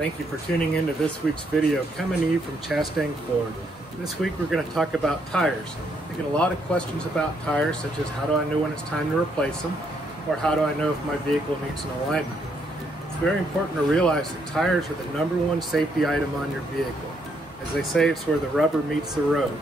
Thank you for tuning into this week's video coming to you from Chastang Ford. This week we're going to talk about tires. I get a lot of questions about tires such as how do I know when it's time to replace them or how do I know if my vehicle needs an alignment. It's very important to realize that tires are the number one safety item on your vehicle. As they say, it's where the rubber meets the road.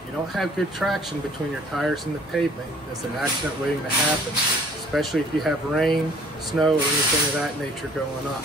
If you don't have good traction between your tires and the pavement, there's an accident waiting to happen, especially if you have rain, snow, or anything of that nature going on.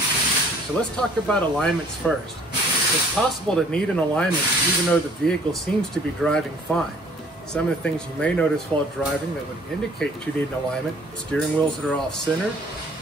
So let's talk about alignments first. It's possible to need an alignment even though the vehicle seems to be driving fine. Some of the things you may notice while driving that would indicate you need an alignment, steering wheels that are off center,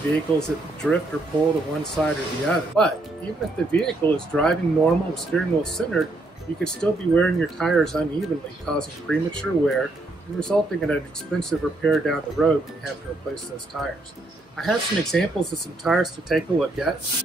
vehicles that drift or pull to one side or the other. But even if the vehicle is driving normal and steering wheel centered, you could still be wearing your tires unevenly, causing premature wear and resulting in an expensive repair down the road when you have to replace those tires. I have some examples of some tires to take a look at.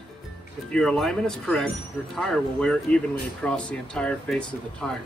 If your alignment is correct, your tire will wear evenly across the entire face of the tire.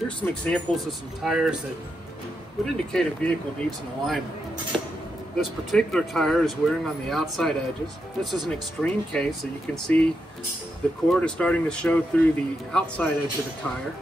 Here's some examples of some tires that would indicate a vehicle needs an alignment. This particular tire is wearing on the outside edges. This is an extreme case, so you can see the cord is starting to show through the outside edge of the tire.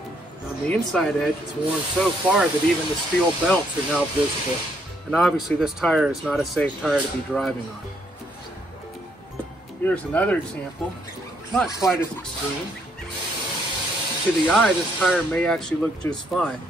On the inside edge, it's worn so far that even the steel belts are now visible. And obviously this tire is not a safe tire to be driving on. Here's another example, not quite as extreme. To the eye, this tire may actually look just fine,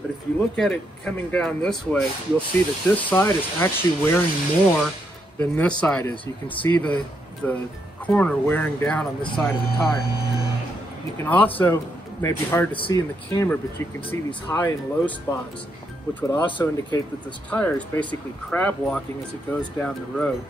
but if you look at it coming down this way, you'll see that this side is actually wearing more than this side is. You can see the, the corner wearing down on this side of the tire. You can also, maybe hard to see in the camera, but you can see these high and low spots, which would also indicate that this tire is basically crab walking as it goes down the road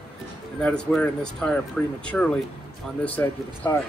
and that is wearing this tire prematurely on this edge of the tire.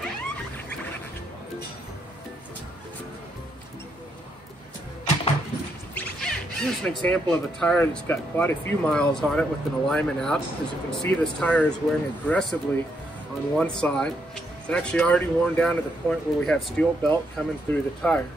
Here's an example of a tire that's got quite a few miles on it with an alignment out. As you can see, this tire is wearing aggressively on one side. It's actually already worn down to the point where we have steel belt coming through the tire.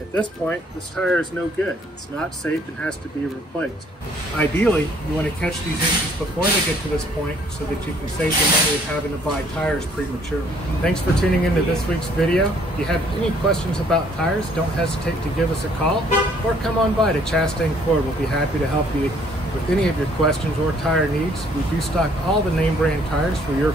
At this point, this tire is no good. It's not safe and has to be replaced. Ideally, you want to catch these issues before they get to this point so that you can save the money of having to buy tires prematurely. Thanks for tuning into this week's video. If you have any questions about tires, don't hesitate to give us a call or come on by to Chastang Ford. We'll be happy to help you with any of your questions or tire needs. We do stock all the name brand tires for your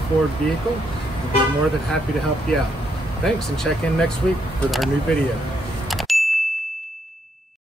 Ford vehicle. We'll be more than happy to help you out. Thanks and check in next week for our new video.